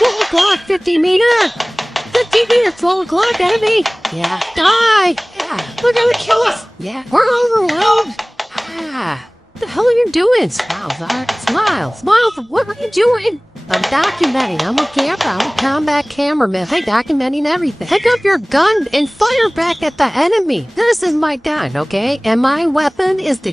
12 o'clock, 50 meter! 50 meter, 12 o'clock, enemy! Yeah. Die! Yeah. They're gonna kill us! Yeah. We're overwhelmed! Ah. What the hell are you doing? Smile, Zark. Smile. Smile. What are you doing? I'm documenting. I'm a camera. I'm a combat cameraman. I'm documenting everything. Pick up your gun and fire back at the enemy. This is my gun, okay? And my weapon is the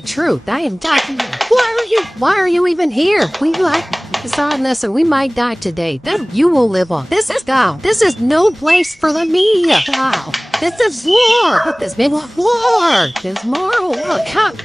truth. I am documenting. Why are you? Why are you even here? We like it's on this, and we might die today. Then you will live on. This is down. This is no place for the media. Wow. This is war. This is war. There's more war. Come.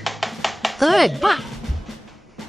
Good. Bye.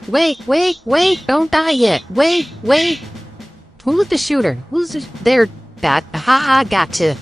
Wait, wait, wait, don't die yet. Wait, wait. Who's the shooter? Who's the, there? That, ha, ha, gotcha.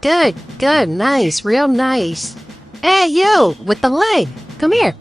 Good, good, nice, real nice. Hey, you, with the leg. Come here.